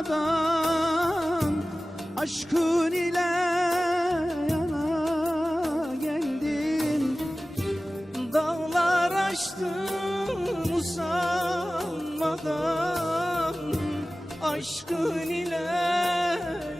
usanmadan aşkın ile yana geldim Dağlar aştım usanmadan aşkın ile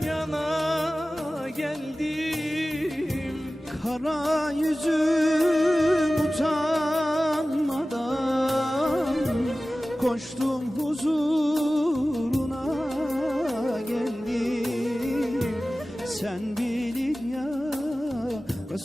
yana geldim Kara yüzüm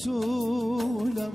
Resulallah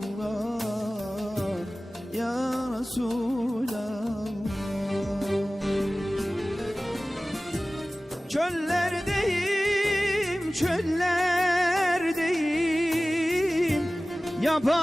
Ya Resulallah. Çöllerdeyim, çöllerdeyim. Yapayalnız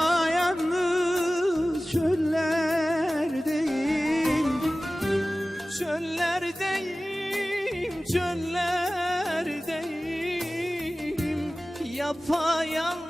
çöllerdeyim. Çöllerdeyim, çöllerdeyim. Yapayalnız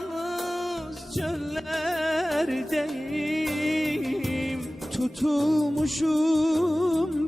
çöllerdeyim Tutulmuşum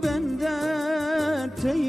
ben dertteyim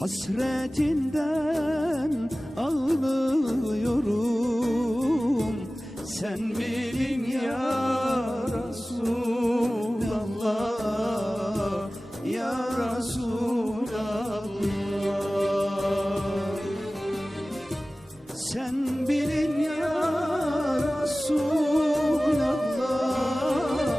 Hasretinden ağlıyorum Sen bilin ya Resulallah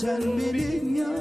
Sen bilin ya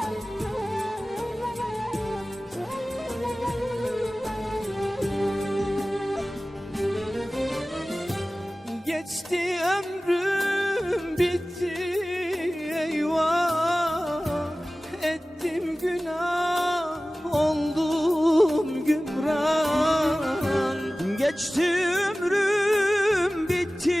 Geçti ömrüm bitti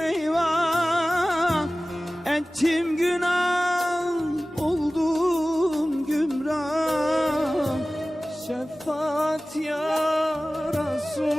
eyvah. Ettim günah oldum gümran Şefaat ya Resulallah.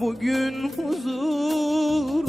Bugün huzuruna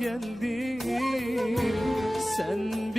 geldim. Sen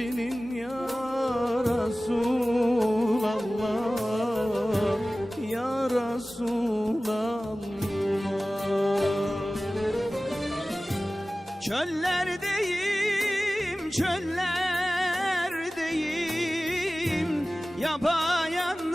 Yapayalnız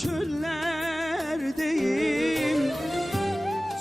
çöllerdeyim.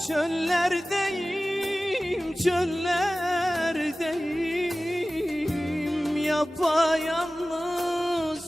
Çöllerdeyim, çöllerdeyim. Yapayalnız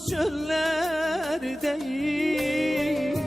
çöllerdeyim.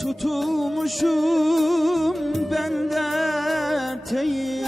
Tutulmuşum ben dertteyim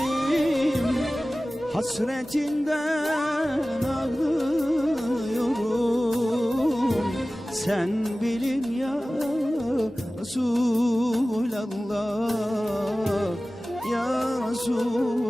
Hasretinden Sen bilin ya Resulallah Ya Resulallah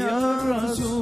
Allah Ya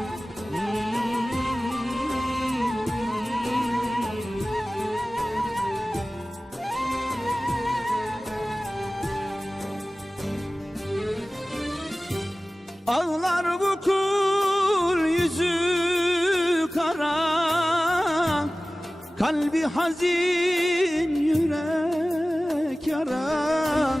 Kalbi hazin yürek yaran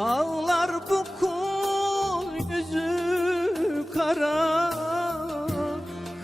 Ağlar bu kul yüzü kara.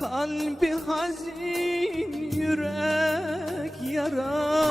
Kalbi hazin yürek yara.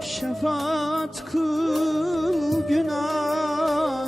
Şefaat kıl günahkara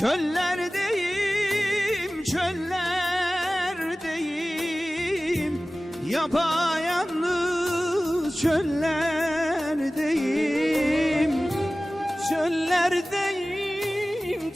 Çöllerdeyim, çöllerdeyim. Yapayalnız çöllerdeyim. Çöllerdeyim,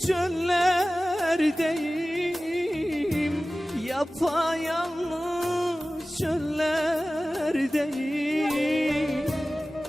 çöllerdeyim. Yapayalnız çöllerdeyim.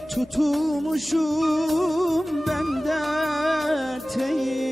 Tutulmuşum ben derteyim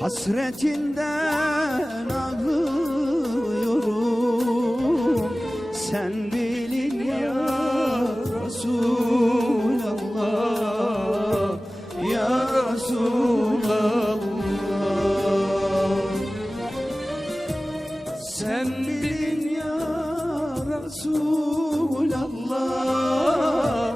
Hasretinden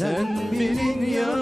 Sen bilin ya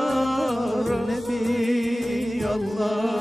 Nebi Allah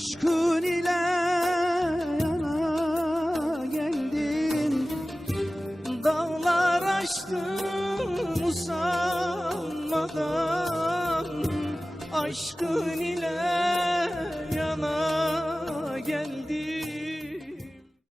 Aşkın